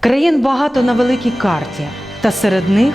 Країн багато на великій карті, та серед них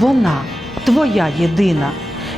вона, твоя єдина.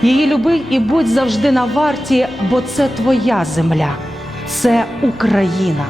Її люби і будь завжди на варті, бо це твоя земля, це Україна.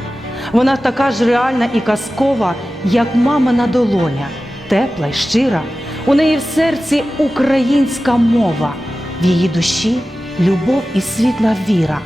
Вона така ж реальна і казкова, як мамина долоня, тепла й щира. У неї в серці українська мова, в її душі любов і світла віра.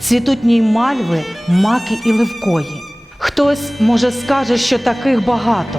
Цвітуть ній мальви, маки і ливкої. Хтось, може, скаже, що таких багато,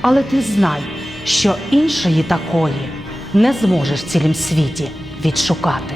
але ти знай, що іншої такої не зможеш в цілім світі відшукати.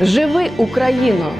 Живи, Україно,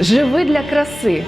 живи для краси,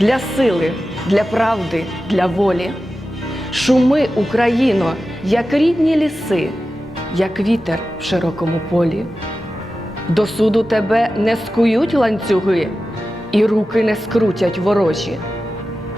для сили, для правди, для волі. Шуми, Україно, як рідні ліси, як вітер в широкому полі. До суду тебе не скують ланцюги, і руки не скрутять ворожі.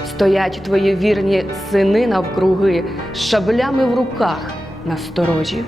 Стоять твої вірні сини навкруги, шаблями в руках насторожі.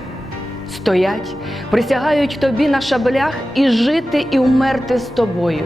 Стоять, присягають тобі на шаблях і жити, і вмерти з тобою.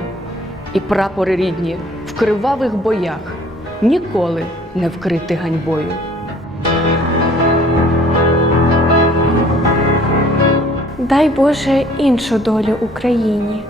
І прапори рідні в кривавих боях ніколи не вкрити ганьбою. Дай Боже іншу долю Україні,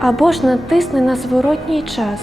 або ж натисни на зворотній час,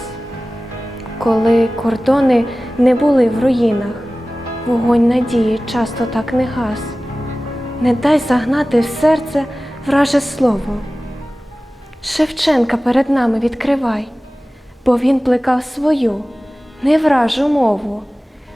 коли кордони не були в руїнах, вогонь надії часто так не гас. Не дай загнати в серце враже слово. Шевченка перед нами відкривай, бо він плекав свою, не вражу мову.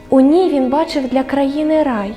У ній він бачив для країни рай.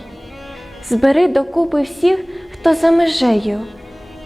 Збери докупи всіх, хто за межею,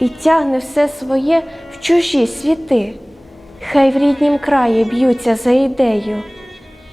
і тягне все своє в чужі світи. Хай в ріднім краї б'ються за ідею,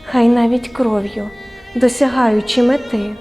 хай навіть кров'ю, досягаючи мети.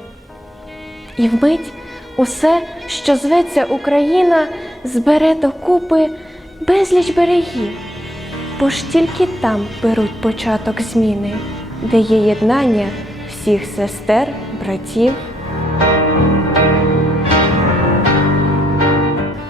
І вмить усе, що зветься Україна, збере докупи безліч берегів, бо ж тільки там беруть початок зміни, де є єднання всіх сестер, братів.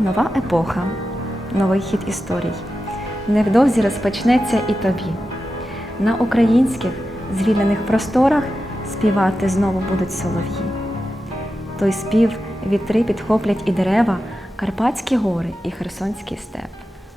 Нова епоха, новий хід історій. Невдовзі розпочнеться і тобі. На українських звільнених просторах співати знову будуть солов'ї. Той спів вітри підхоплять і дерева, Карпатські гори і Херсонський степ,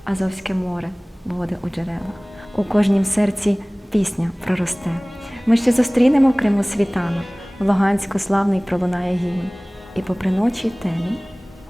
Азовське море, води у джерелах. У кожнім серці пісня проросте. Ми ще зустрінемо в Криму світанок, в Луганську славний пролунає гімн. І попри ночі темні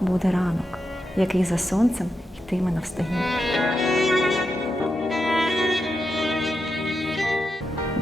буде ранок, який за сонцем йтиме навстигні.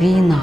Війна,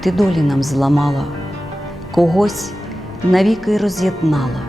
ти долі нам зламала, когось навіки роз'єднала,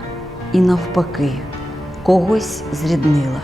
і навпаки, когось зріднила,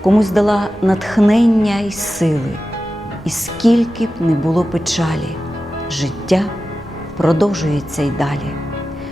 комусь дала натхнення й сили, і скільки б не було печалі, життя продовжується й далі.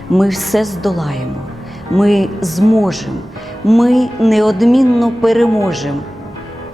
Ми все здолаємо, ми зможемо, ми неодмінно переможемо,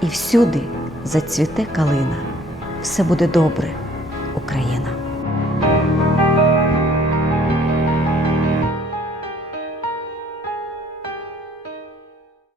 і всюди зацвіте калина. Все буде добре, Україна.